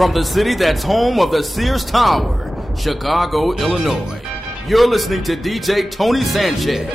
From the city that's home of the Sears Tower, Chicago, Illinois, you're listening to DJ Tony Sanchez.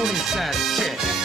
Tony Sanchez.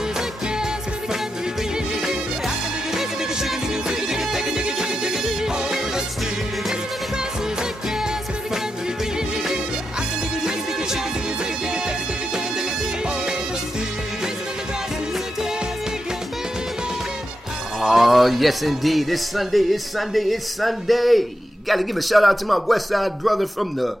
Oh, yes, indeed. It's Sunday, it's Sunday, it's Sunday. Gotta give a shout out to my West Side brother from the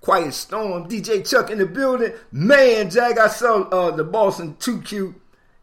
Quiet Storm, DJ Chuck in the building. Man, Jack, I saw uh, the Boston 2Q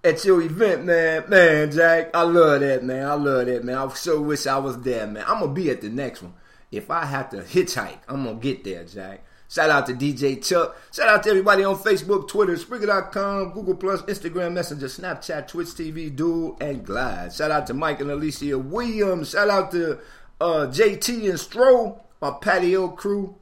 at your event, man. Man, Jack, I love that, man. I love that, man. I so wish I was there, man. I'm gonna be at the next one. If I have to hitchhike, I'm gonna get there, Jack. Shout out to DJ Chuck. Shout out to everybody on Facebook, Twitter, Springer.com, Google Plus, Instagram Messenger, Snapchat, Twitch TV, Duel, and Glide. Shout out to Mike and Alicia Williams. Shout out to uh, JT and Stro, my patio crew.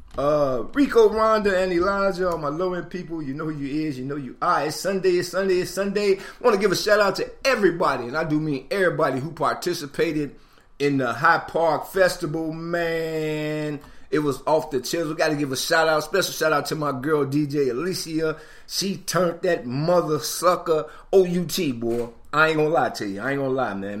Uh, Rico, Ronda and Elijah, all my low end people, you know who you is, you know you are. It's Sunday, it's Sunday, it's Sunday. want to give a shout out to everybody, and I do mean everybody who participated in the High Park Festival, man. It was off the chills. We got to give a shout out, special shout out to my girl DJ Alicia. She turned that mother sucker OUT, boy. I ain't gonna lie to you. I ain't gonna lie, man.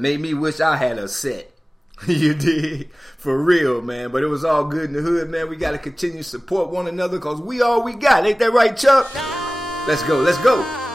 Made me wish I had a set. you did. For real, man. But it was all good in the hood, man. We got to continue support one another because we all we got. Ain't that right, Chuck? Let's go. Let's go.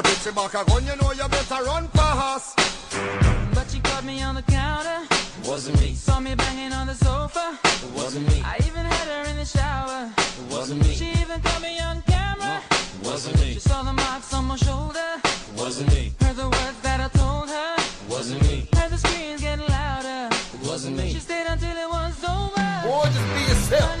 me. I even had her in the shower. It wasn't me. She even caught me on camera. No, wasn't me. She saw the marks on my shoulder. It wasn't me. Heard the words that I told her. It wasn't me. Heard the screams getting louder. It wasn't me. She stayed until it was over. Boy, just be yourself.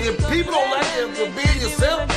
If people don't like you for being yourself,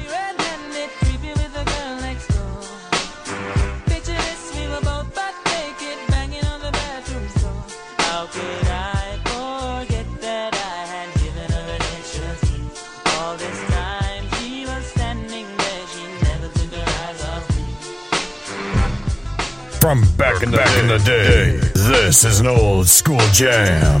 This is an old school jam.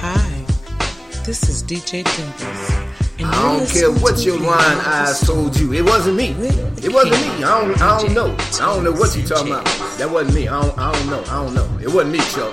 Hi, this is DJ Dimples. And I don't care what your blind eyes told you. It wasn't me. It wasn't me. I don't. I don't know. I don't know what you talking about. That wasn't me. I don't. I don't know. I don't know. It wasn't me, Chuck.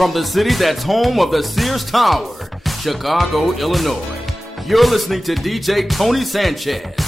From the city that's home of the Sears Tower, Chicago, Illinois, you're listening to DJ Tony Sanchez.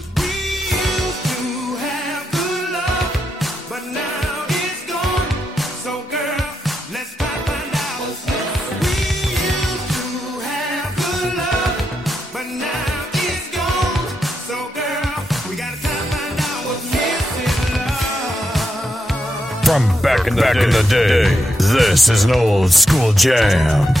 Jam.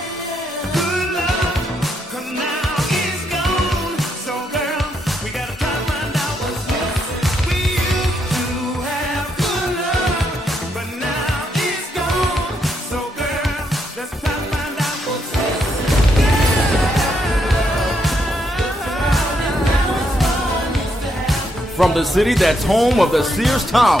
the city that's home of the Sears Tower,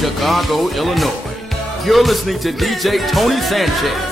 Chicago, Illinois. You're listening to DJ Tony Sanchez.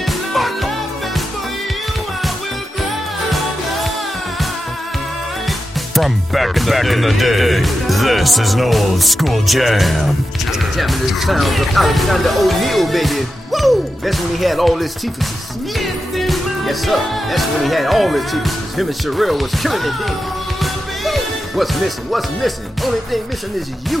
This is an old school jam. Jamming the sounds of Alexander O'Neal, baby. Woo! That's when he had all his teefuses. Yes, sir. That's when he had all his teefuses. Him and Cherrelle was killing it then. What's missing? What's missing? Only thing missing is you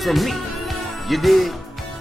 from me. You did.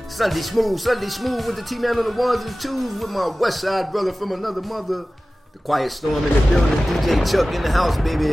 Sunday Smooth, Sunday Smooth with the T-Man on the ones and twos with my West Side brother from another mother. The Quiet Storm in the building, DJ Chuck in the house, baby.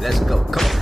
Let's go. Come on.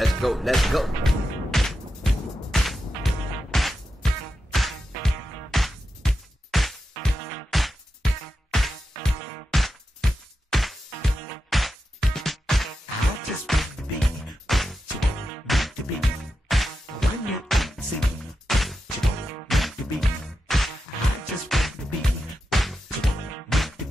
Let's go. Let's go.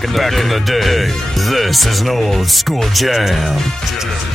Back in the, back in the day, this is an old school jam. Music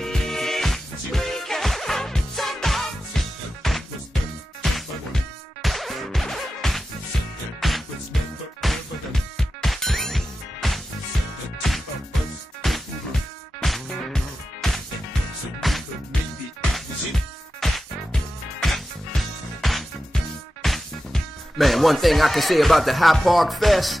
one thing I can say about the High Park Fest,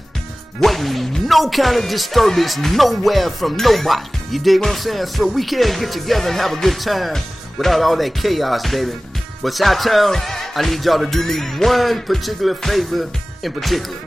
wasn't no kind of disturbance nowhere from nobody. You dig what I'm saying? So we can't get together and have a good time without all that chaos, baby. But Town, I need y'all to do me one particular favor in particular.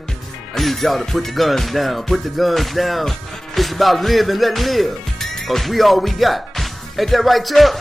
I need y'all to put the guns down. Put the guns down. It's about live and let live. Cause we all we got. Ain't that right, Chuck?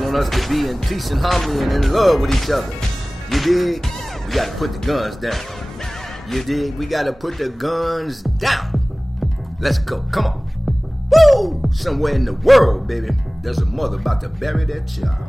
Want us to be in peace and harmony and in love with each other. You dig? We gotta put the guns down. You dig? We gotta put the guns down. Let's go. Come on. Woo! Somewhere in the world, baby, there's a mother about to bury that child.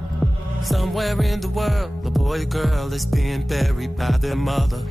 Somewhere in the world, a boy or girl is being buried by their mother.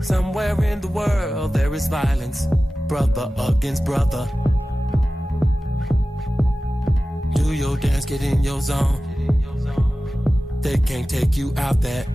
Somewhere in the world, there is violence, brother against brother. Do your dance, get in your zone. They can't take you out that.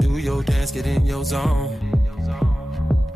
Do your dance, get in your zone.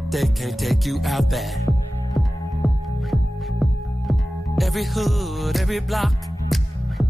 They can't take you out that. Every hood, every block,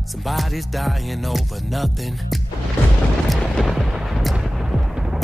somebody's dying over nothing.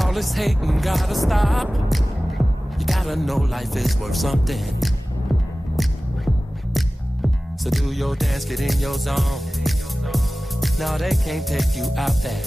All this hating gotta stop. You gotta know life is worth something. So do your dance, get in your zone. No, they can't take you out there.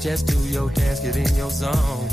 Just do your dance, get in your zone.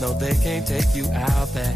No, they can't take you out there.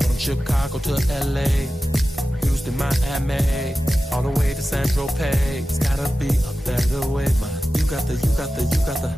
From Chicago to LA, Houston, Miami, all the way to San Tropez. It's gotta be a better way, man. You got the, you got the, you got the,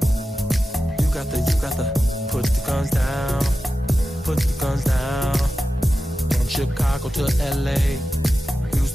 you got the, you got the. Put the guns down, put the guns down. From Chicago to LA,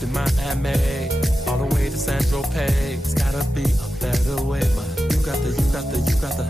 Houston, Miami, all the way to San Tropez. It's gotta be a better way, man. You got the, you got the, you got the,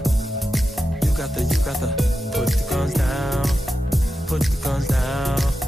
you got the, you got the. Put the guns down, put the guns down.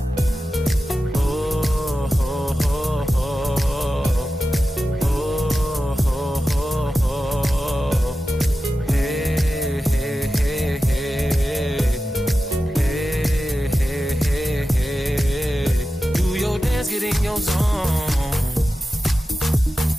Your zone.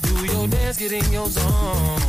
Do your dance, get in your zone.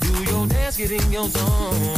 Do your dance, get in your zone.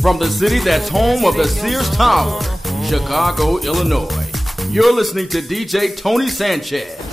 From the city that's home of the Sears Tower, Chicago, Illinois. You're listening to DJ Tony Sanchez.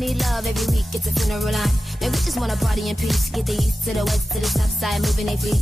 Need love every week, it's a funeral line. Man, we just wanna party in peace. Get the east to the west to the south side, moving their feet.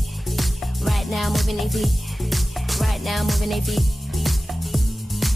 Right now, moving their feet. Right now, moving their feet.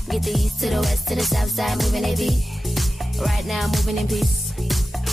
Get the east to the west to the south side, moving their feet. Right now, moving in peace.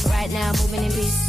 Right now, moving in peace.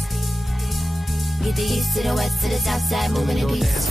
Get the east to the west to the south side, moving in peace.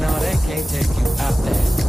No, they can't take you out there.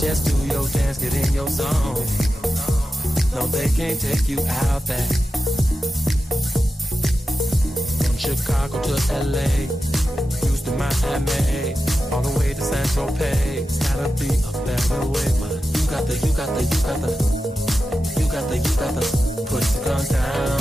Just do your dance, get in your zone. No, they can't take you out there. From Chicago to LA, Houston, Miami, all the way to San Tropez. Gotta be a better way, man. You got the, you got the, you got the, you got the, you got the. Put the guns down,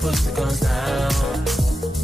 put the guns down.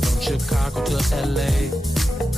From Chicago to LA,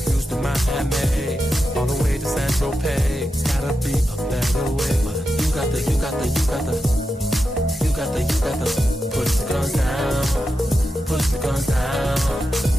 Houston, Miami, all the way to San Tropez. Gotta be a better way, but you got the, you got the, you got the. You got the, you got the. Put the guns down, put the guns down.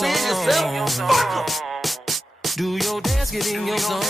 Being yourself, zone. Do your dance, get in your zone.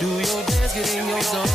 Do your dance, get in your zone.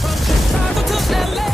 From Chicago to LA,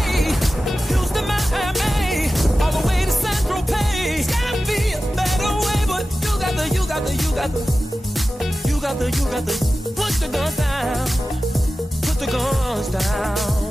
Houston, Miami, all the way to San Tropez. It's gotta be a better way, but you got the, you got the, you got the, you got the, you got the. Put the guns down, put the guns down.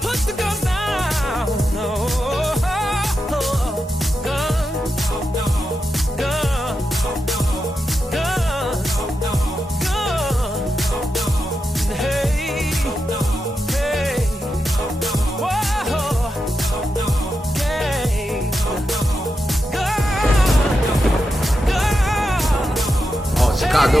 Chicago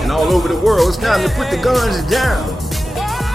and all over the world. It's time to put the guns down.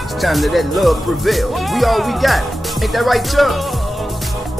It's time to let love prevail. We all we got. Ain't that right, Chuck?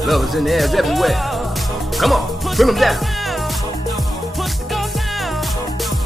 Love is in the air everywhere. Come on, put them down.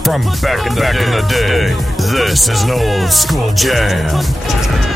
From back in the, back in the day, this is an old school jam.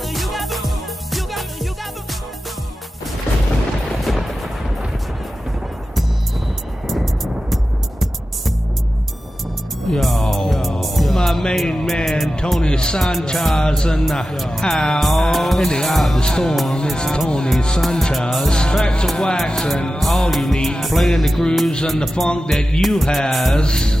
Sanchez and the house. In the eye of the storm, it's Tony Sanchez. Tracks of wax and all you need. Playing the grooves and the funk that you has.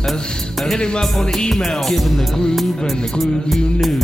Hit him up on the email. Giving the groove and the groove you knew.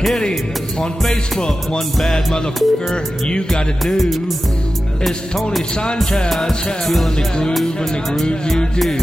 Hit him on Facebook. One bad motherfucker you gotta do. It's Tony Sanchez feeling the groove and the groove you do.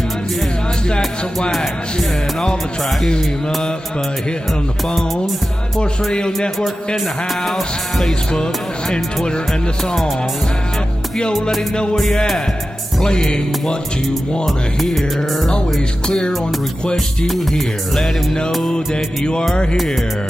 Stacks of wax and all the tracks. Give him up, uh, hit on the phone. Force Radio Network in the house, Facebook and Twitter and the song. Yo, let him know where you're at. Playing what you wanna hear. Always clear on the request you hear. Let him know that you are here.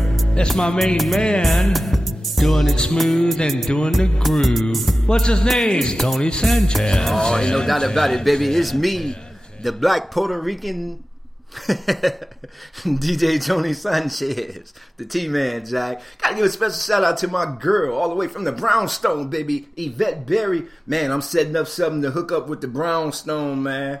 That's my main man. Doing it smooth and doing the groove. What's his name? Tony Sanchez. Oh, ain't no doubt about it, baby. It's me, the black Puerto Rican DJ Tony Sanchez, the T Man Jack. Gotta give a special shout out to my girl, all the way from the Brownstone, baby, Yvette Berry. Man, I'm setting up something to hook up with the Brownstone, man.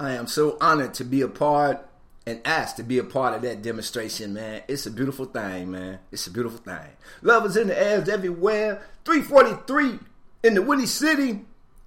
I am so honored to be a part and asked to be a part of that demonstration, man. It's a beautiful thing, man. It's a beautiful thing. Love is in the air everywhere. 343 in the Windy City.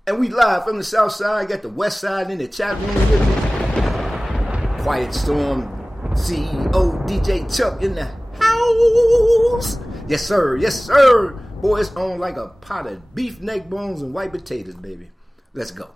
And we live from the south side, got the west side in the chat room with me. Quiet Storm CEO DJ Chuck in the house. Yes, sir. Yes, sir. Boy, it's on like a pot of beef neck bones and white potatoes, baby. Let's go.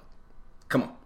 Come on.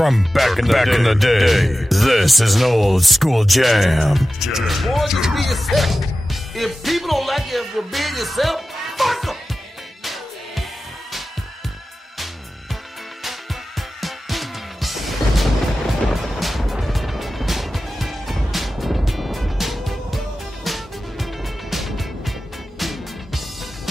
From back in the, back in the day, this is an old school jam. Boy, just be yourself. If people don't like you for being yourself, fuck them.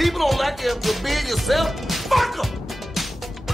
People don't like you, you being yourself, fuck them.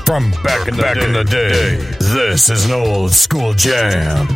From back in the, back in the day, this is an old school jam.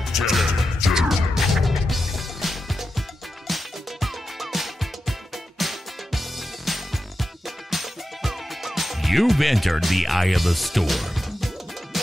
You've entered the eye of the storm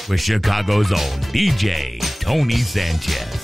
with Chicago's own DJ Tony Sanchez.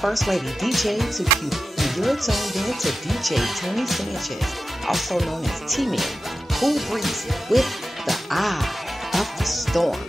First Lady DJ 2Q, and you're to DJ Tony Sanchez, also known as T-Man, Cool Breeze, with the Eye of the Storm,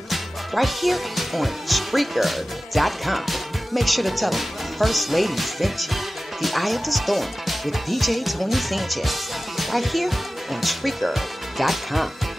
right here on Spreaker.com. Make sure to tell them First Lady sent you. The Eye of the Storm with DJ Tony Sanchez, right here on Spreaker.com.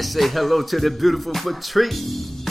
Gotta say hello to the beautiful Patrice.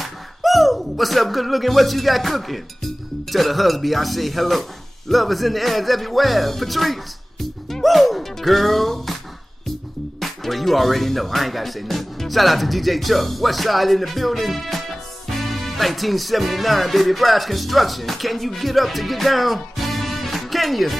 Woo! What's up, good looking? What you got cooking? To the husband I say hello. Love is in the air everywhere. Patrice. Woo! Girl. Well, you already know. I ain't gotta say nothing. Shout out to DJ Chuck. West Side in the building. 1979, baby. Brass Construction. Can you get up to get down? Can you?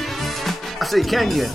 I say, can you?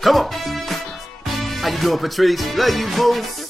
Come on. How you doing, Patrice? Love you, boo.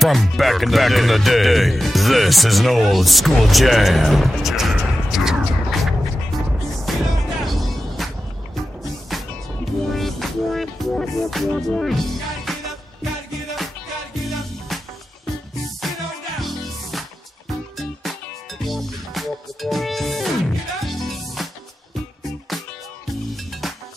From back in the, back in the day, this is an old school jam.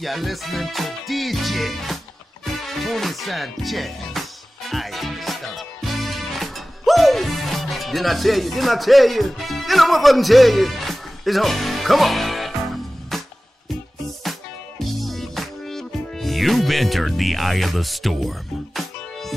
You're listening to DJ Tony Sanchez. I understand. Woo! Didn't I tell you? Didn't I tell you? Didn't I motherfucking tell you? It's home. Come on. You've entered the eye of the storm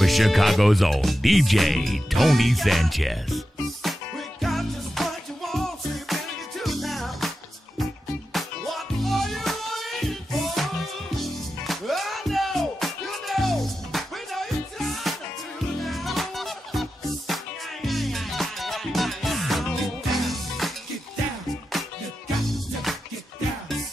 with Chicago's own DJ Tony Sanchez.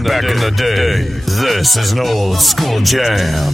In the, back in the day, this is an old school jam.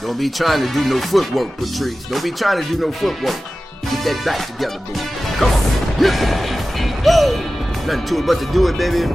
Don't be trying to do no footwork, Patrice. Don't be trying to do no footwork. Get that back together, boo. Come on. Yeah. Woo! Nothing to it but to do it, baby.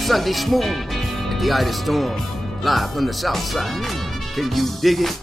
Sunday Smooth at the the Storm, live from the south side. Can you dig it?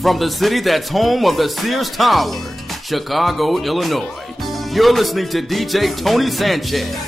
From the city that's home of the Sears Tower, Chicago, Illinois. You're listening to DJ Tony Sanchez.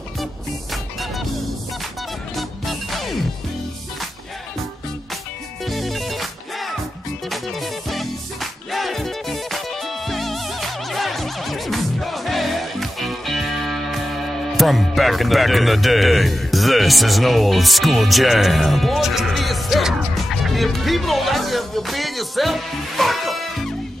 Back in the, back in the day, this is an old school jam. Boy, just be yourself. If people don't like you for being yourself, fuck them.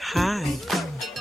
Hi,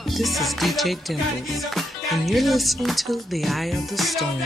this is DJ Dimples, and you're listening to The Eye of the Storm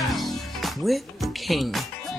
with the King,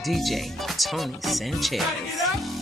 DJ Tony Sanchez.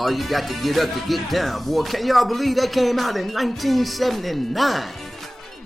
Oh, you got to get up to get down, boy. Can y'all believe that came out in 1979?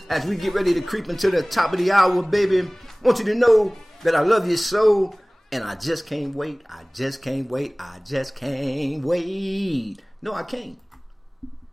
As we get ready to creep into the top of the hour, baby, want you to know that I love you so, and I just can't wait. I just can't wait. I just can't wait. No, I can't.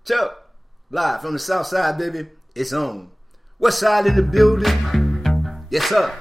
Chuck, live from the south side, baby. It's on. West side in the building. Yes, sir.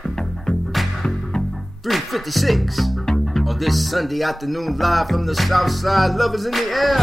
356 on this Sunday afternoon, live from the south side. Lovers in the air.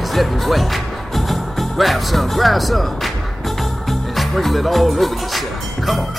It's everywhere. Grab some, grab some, and sprinkle it all over yourself. Come on.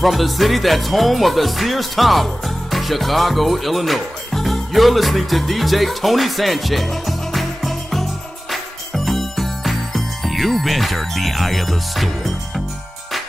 From the city that's home of the Sears Tower, Chicago, Illinois. You're listening to DJ Tony Sanchez. You've entered the eye of the storm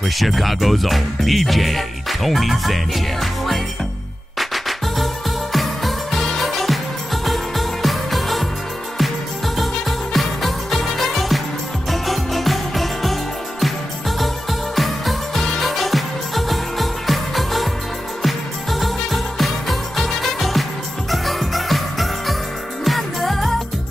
with Chicago's own DJ Tony Sanchez.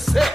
yourself.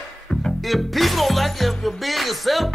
If people don't like you if you're being yourself,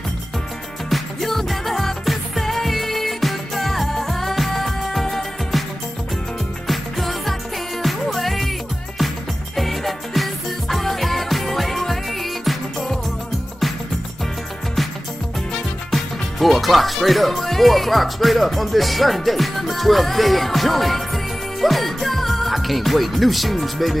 straight up. Four o'clock straight up on this Sunday, the 12th day of June. Woo! I can't wait. New shoes, baby.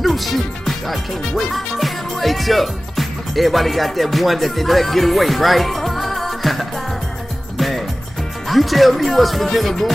New shoes. I can't wait. Hey, Chuck. Everybody got that one that they let get away, right? Man, you tell me what's for dinner, boo.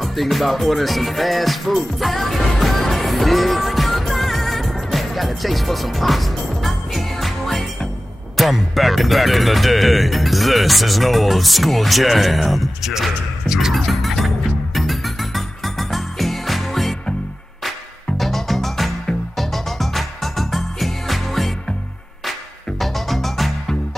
I'm thinking about ordering some fast food. You dig? Man, got a taste for some pasta. From back in back in the day, this is an old school jam.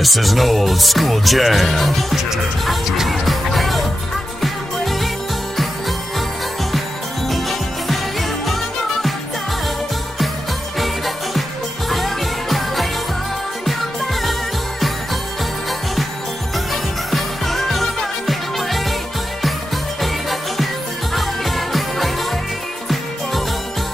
This is an old school jam.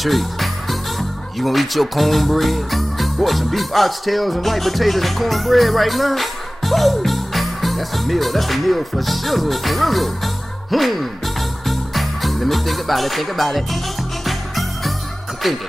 Patrice, you gonna eat your cornbread? Boy, some beef oxtails and white potatoes and cornbread right now? Woo! That's a meal. That's a meal for shizzle, for rizzle. Hmm. Let me think about it. Think about it. I'm thinking.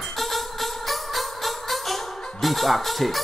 Beef oxtails,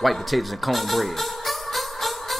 white potatoes and cornbread.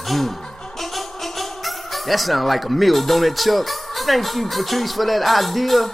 Hmm. That sounds like a meal, don't it, Chuck? Thank you, Patrice, for that idea.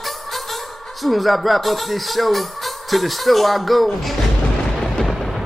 Soon as I wrap up this show, to the store I go.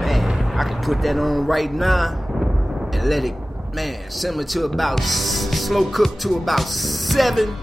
Man, I can put that on right now and let it, man, simmer to about slow cook to about seven,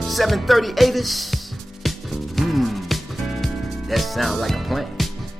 seven thirty-eight ish. Hmm, that sounds like a plan.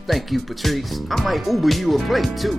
Thank you, Patrice. I might Uber you a plate too.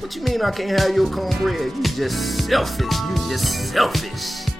What you mean I can't have your cornbread? You just selfish. You just selfish.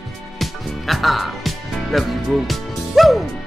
Haha. Love you, boo. Woo!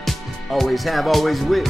Always have, always will.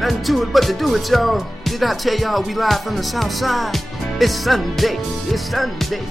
Nothing to it but to do it, y'all. Did I tell y'all we live from the south side? It's Sunday. It's Sunday.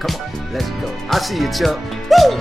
Come on, let's go. I see you, Chuck. Woo!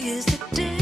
Is daylight?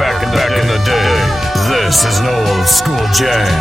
Back in, back in the day, this is an old school jam.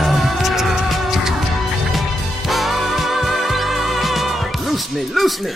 Loose me, loose me.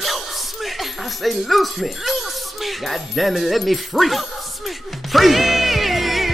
I say loose me. God damn it, let me free. Free.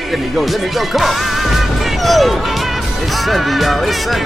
Let me go, let me go. Come on. Woo. It's Sunday, y'all. It's Sunday.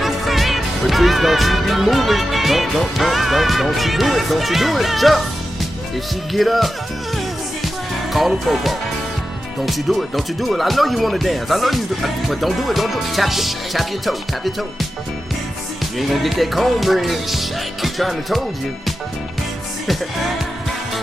But please don't you be moving. Don't, don't, don't, don't, don't you do it. Don't you do it. Jump. If she get up, call the popo. Don't you do it. Don't you do it. I know you want to dance. I know you do. But don't do it. Don't do it. Tap your, tap your toe. Tap your toe. You ain't gonna get that cornbread. I'm trying to told you.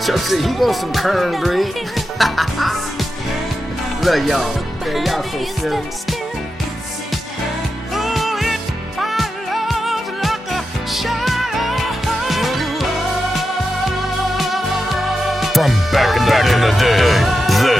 Chuck said he wants some cornbread. Love y'all. Y'all so silly.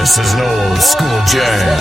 This is an old school jam.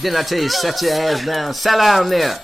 Then I tell you, set your ass down. Sit down there.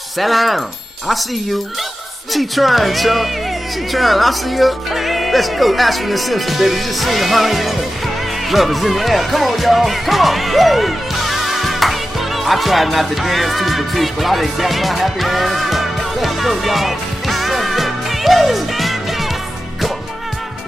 Sit down. I see you. She trying, Chuck. She trying. I see her. Let's go. Ashford and Simpson, baby. Just sing the honey. Love is in the air. Come on, y'all. Come on. Woo! I tried not to dance too, Patrice, but I done got my happy ass. Let's go, y'all. It's Sunday. Woo!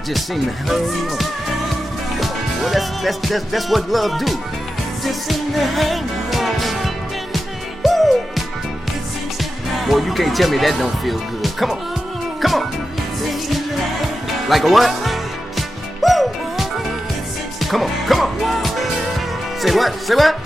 On. Just sing the honey. Come on. Well, that's, that's, that's, that's what love do. Just sing the hang Boy, you can't tell me that don't feel good. Come on. Come on. Like a what? Come on. Come on. Say what? Say what?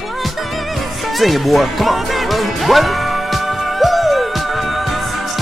Sing it, boy. Come on. What?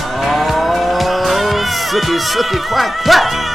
Oh, sookie, sookie, quack, quack.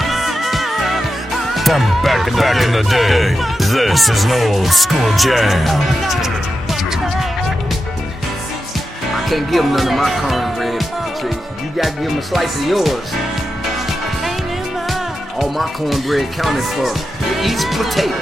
From back in, back in the day, this is an old school jam. I can't give him none of my cornbread. You gotta give him a slice of yours. All my cornbread counted for. Eats potato.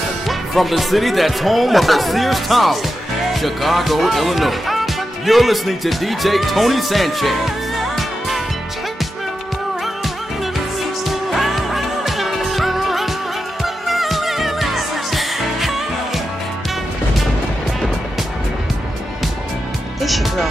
From the city that's home of the Sears Tower, Chicago, Illinois. You're listening to DJ Tony Sanchez.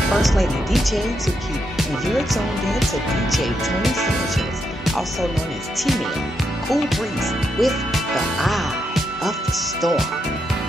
First Lady DJ Tuki, and you're tuned in to DJ Tony Sanchez, also known as T-Man, Cool Breeze with the Eye of the Storm,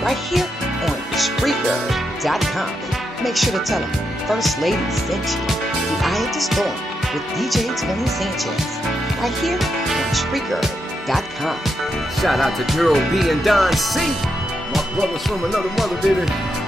right here on Spreaker.com. Make sure to tell them First Lady sent you the Eye of the Storm with DJ Tony Sanchez, right here on Spreaker.com. Shout out to Daryl B and Don C. My brothers from another mother, baby.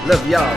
Love y'all.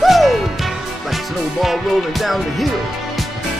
Woo! Like a snowball rolling down the hill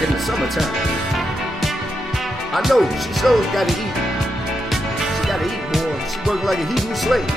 in the summertime. I know she so's gotta eat. She gotta eat more. She work like a Hebrew slave.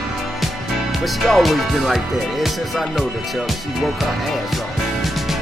But she always been like that. Ever since I know that, Chuck, she work her ass off.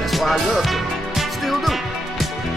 That's why I love her. Still do.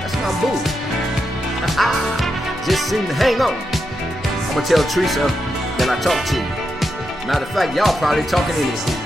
That's my boo. Just seem to hang on. I'm gonna tell Teresa that I talked to you. Matter of fact, y'all probably talking anything.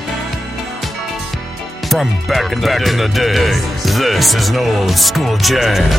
From back in, back in the day, this is an old school jam.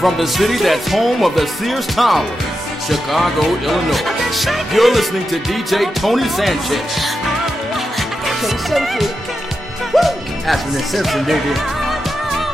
From the city that's home of the Sears Tower, Chicago, Illinois. You're listening to DJ Tony Sanchez. Ashford and Simpson, baby.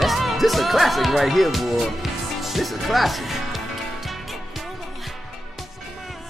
That's this a classic right here, boy. This is a classic.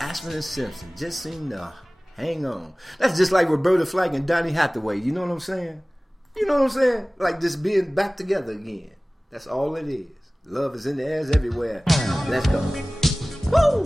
Ashford and Simpson just seem to hang on. That's just like Roberta Flack and Donny Hathaway. You know what I'm saying? You know what I'm saying? Like just being back together again. That's all it is. Love is in the air everywhere. Let's go. Woo!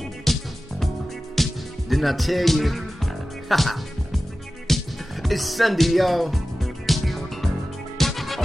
Didn't I tell you? it's Sunday, y'all.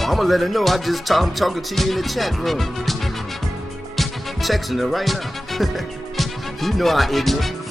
I'm gonna let her know. I just I'm talking to you in the chat room. Texting her right now. you know I ignorant.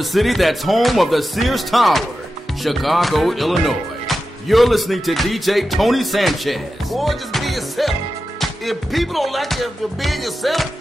The city that's home of the Sears Tower, Chicago, Illinois. You're listening to DJ Tony Sanchez. Boy, just be yourself. If people don't like you for being yourself,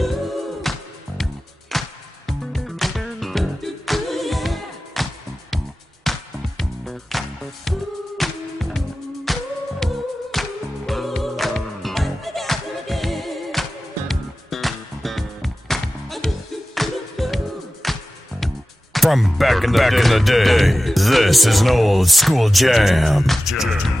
From back in the, back in the day, this is an old school jam. You're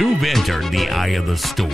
You've entered the eye of the storm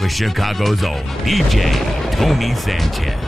with Chicago's own DJ Tony Sanchez.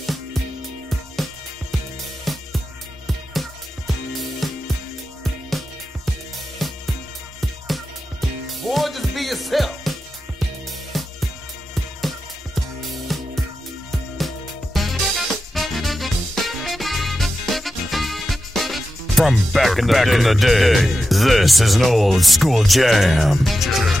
The, day, this is an old school jam. You've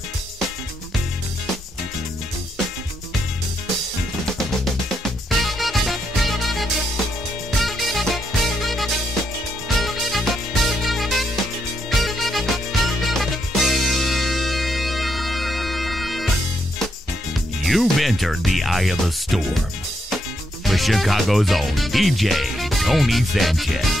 DJ Tony Sanchez.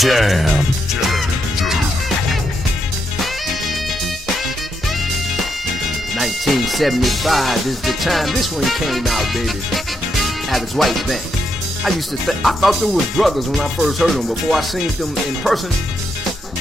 Jam. Nineteen seventy-five is the time this one came out, baby. Average White Band. I used to think I thought they was brothers when I first heard them. Before I seen them in person,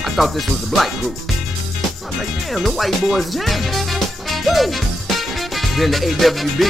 I thought this was a black group. I'm like, damn, the white boys jamming. Woo! Then the AWB,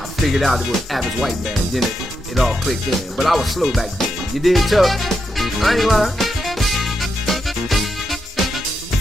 I figured out it was Average White Band. Then it, it all clicked in. But I was slow back then. You did, Chuck? I ain't lying.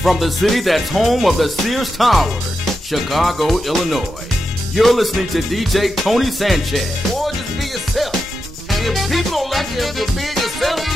From the city that's home of the Sears Tower, Chicago, Illinois. You're listening to DJ Tony Sanchez. Boy, just be yourself. If people don't like you, if you're being yourself,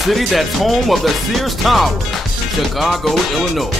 city that's home of the Sears Tower, Chicago, Illinois.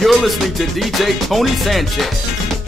You're listening to DJ Tony Sanchez.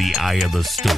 The eye of the storm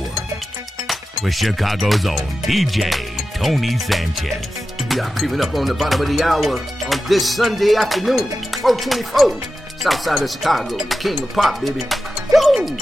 with Chicago's own DJ Tony Sanchez. We are creeping up on the bottom of the hour on this Sunday afternoon, 424, south side of Chicago, the king of pop, baby. Woo!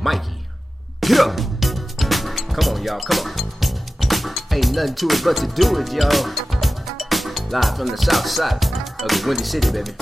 Mikey, get up. Come on, y'all, come on. Ain't nothing to it but to do it, y'all. Live from the south side of the Windy City, baby.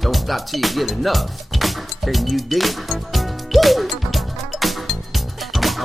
Don't stop till you get enough. Can you dig it?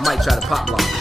Might try to pop lock.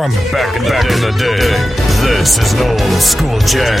From back in, back in the day, this is an old school jam.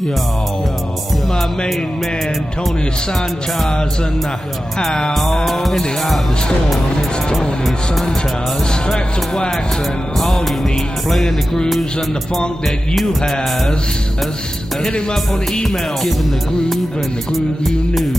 Yo, my main man Tony Sanchez in the house. In the eye of the storm, it's Tony Sanchez. Tracks of wax and all you need. Playing the grooves and the funk that you has. Hit him up on the email, giving the groove and the groove you knew.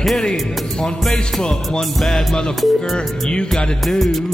Hit him on Facebook, one bad motherfucker you gotta do.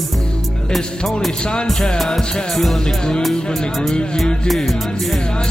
It's Tony Sanchez, feeling the groove and the groove you do.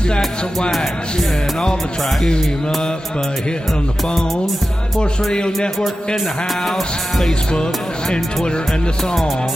Stacks of wax and all the tracks. Give him up, uh, hit on the phone. Force Radio Network in the house, Facebook and Twitter and the song.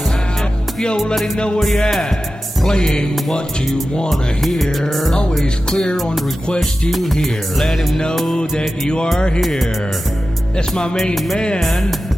Yo, let him know where you're at. Playing what you wanna hear. Always clear on the request you hear. Let him know that you are here. That's my main man.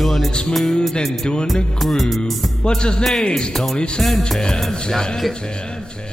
Doing it smooth and doing the groove. What's his name? Tony Sanchez.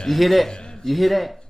You hear that? You hear that?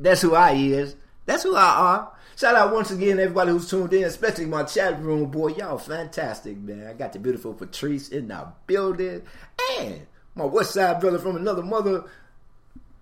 That's who I is. That's who I are. Shout out once again everybody who's tuned in, especially my chat room boy. Y'all fantastic, man. I got the beautiful Patrice in the building. And my West Side brother from another mother,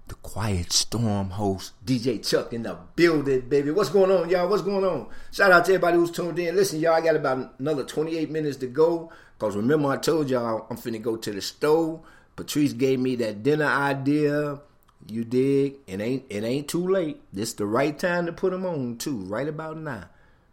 the Quiet Storm host, DJ Chuck in the building, baby. What's going on, y'all? What's going on? Shout out to everybody who's tuned in. Listen, y'all, I got about another 28 minutes to go. Because remember, I told y'all I'm finna go to the stove. Patrice gave me that dinner idea. You dig? It ain't it ain't too late. This the right time to put them on too. Right about now.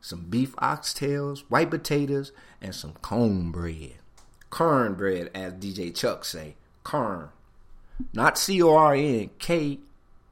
Some beef oxtails, white potatoes, and some cornbread. Cornbread, as DJ Chuck say. Corn. Not C O R N, K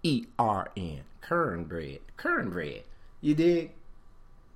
E R N. Cornbread. Cornbread. You dig?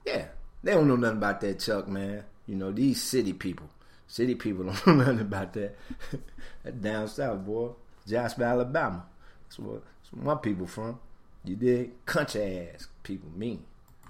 Yeah. They don't know nothing about that, Chuck, man. You know, these city people. City people don't know nothing about that. that down south, boy. Jasper, Alabama. That's where, that's where my people from. You dig? Country ass people, me.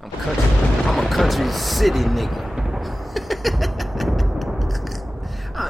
I'm country. I'm a country city nigga.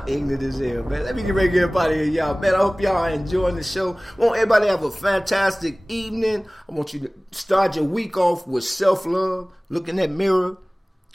Ignorant as hell, man. Let me get ready to get out of here, y'all. Man, I hope y'all are enjoying the show. I want everybody have a fantastic evening. I want you to start your week off with self love. Look in that mirror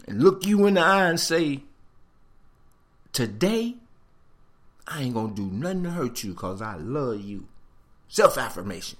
and look you in the eye and say, Today, I ain't gonna do nothing to hurt you because I love you. Self affirmation.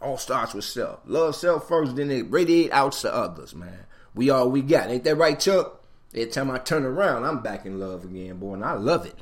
All starts with self. Love self first, then it radiate out to others, man. We all we got. Ain't that right, Chuck? Every time I turn around, I'm back in love again, boy, and I love it.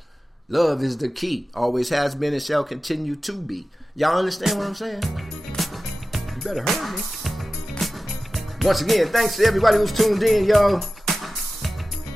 Love is the key. Always has been and shall continue to be. Y'all understand what I'm saying? You better hurt me. Once again, thanks to everybody who's tuned in, y'all.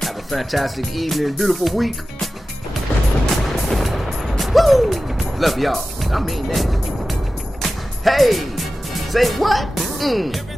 Have a fantastic evening, beautiful week. Woo! Love y'all. I mean that. Hey, say what? Mm.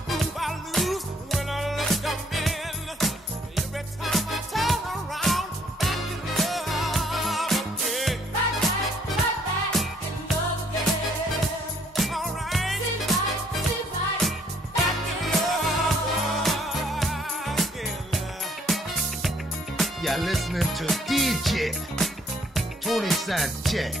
Sanchez.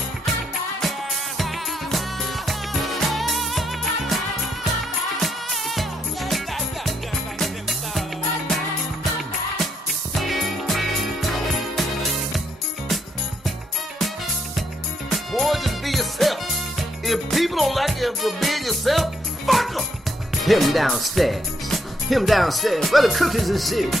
Downstairs. Where the cookies and shit.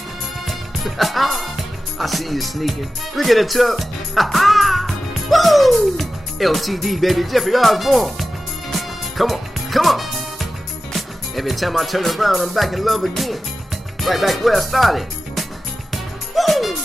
I see you sneaking. Look at the tub. Woo! LTD, baby. Jeffrey Osborne. Come on. Come on. Every time I turn around, I'm back in love again. Right back where I started. Woo!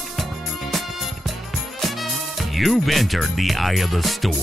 You've entered the eye of the storm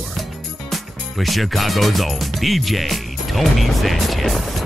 with Chicago's own DJ Tony Sanchez.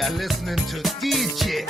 You're listening to DJ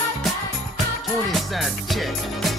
Tony Sanchez.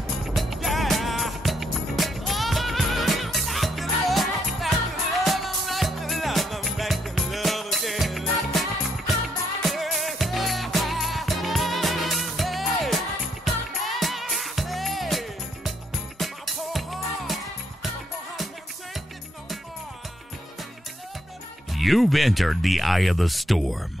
Entered the eye of the storm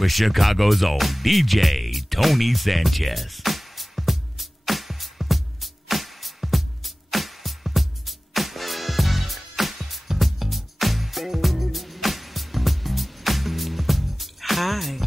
with Chicago's own DJ Tony Sanchez. Hi,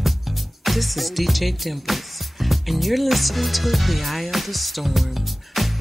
this is DJ Dimples, and you're listening to The Eye of the Storm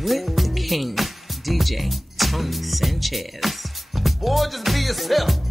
with the King, DJ Tony Sanchez. Boy, just be yourself.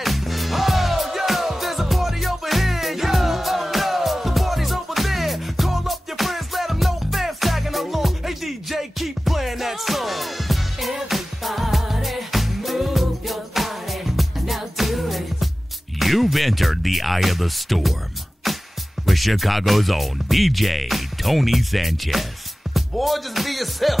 Chicago's own DJ Tony Sanchez. Boy, just be yourself.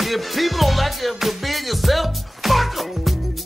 If people don't like you for being yourself, fuck them.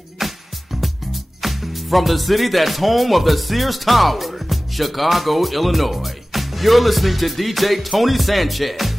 From the city that's home of the Sears Tower, Chicago, Illinois, you're listening to DJ Tony Sanchez.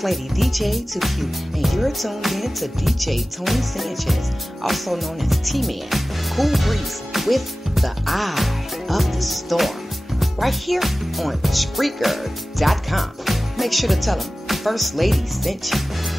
First Lady DJ 2Q, and you're tuned in to DJ Tony Sanchez, also known as T-Man, Cool Breeze, with the Eye of the Storm, right here on Spreaker.com. Make sure to tell them First Lady sent you.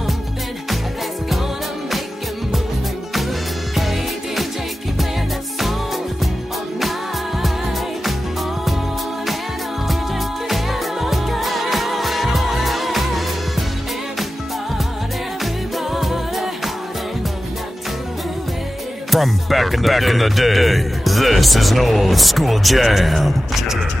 back, in, the back in the day. This is an old school jam. jam.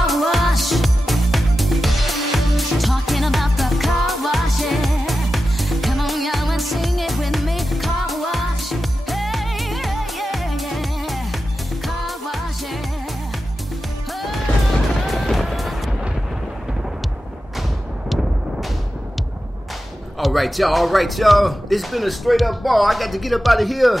All right, y'all. All right, y'all. It's been a straight up ball. I got to get up out of here.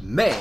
Man,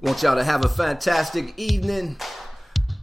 want y'all to have a fantastic evening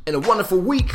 and a wonderful week.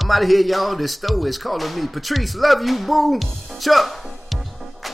I'm out of here, y'all. This stove is calling me. Patrice, love you, boo. Chuck,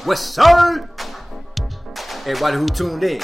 West Side. Everybody who tuned in,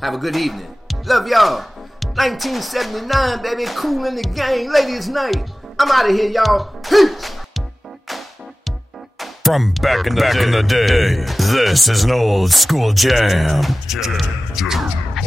have a good evening. Love y'all. 1979, baby. Kool and the Gang. Ladies' night. I'm out of here, y'all. Peace. From back in the back in the day, this is an old school jam. Oh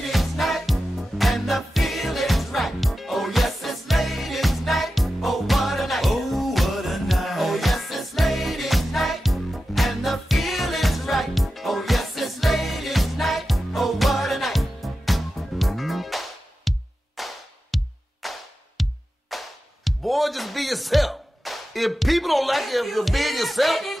yourself.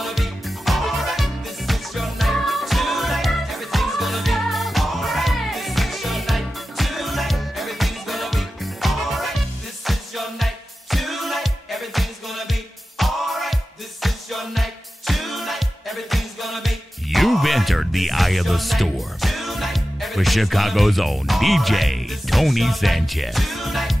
Chicago's own DJ, Tony Sanchez.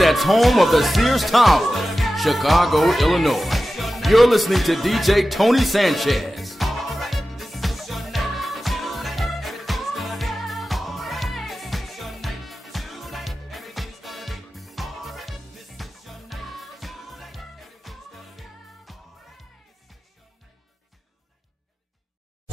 that's home of the Sears Tower, Chicago, Illinois. You're listening to DJ Tony Sanchez.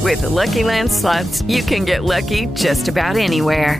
With the Lucky Land slots, you can get lucky just about anywhere.